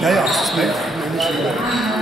Ja, ja, das ist mein.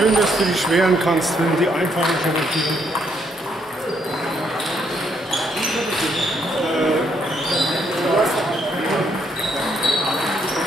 Schön, dass du die schweren kannst, wenn die einfachen schon markieren.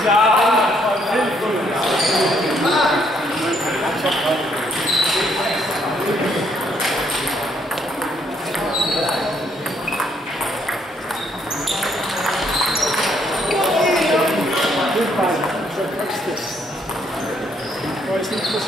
Ich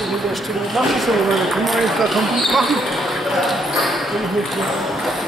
ich in der Stelle machen soll, weil da kann man eigentlich gar kein Buch machen. Wenn ich nicht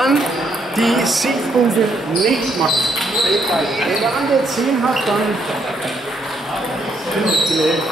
Kann die Siegpunkte nicht machen. Wenn der andere 10 hat, dann Nee.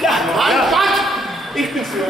Ja, Mann, ja. Ich bin's für.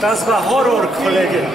Das war Horror, Kollege.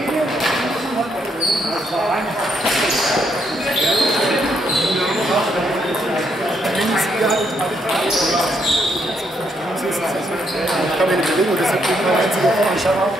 Ich komme in die Bewegung, deshalb bin ich mein einziger Vor. Ich habe auch.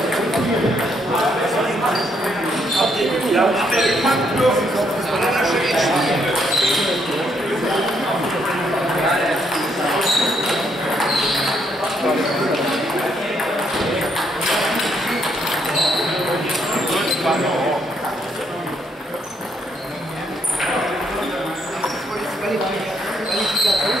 Ja.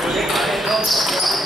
Qualifikationsziele.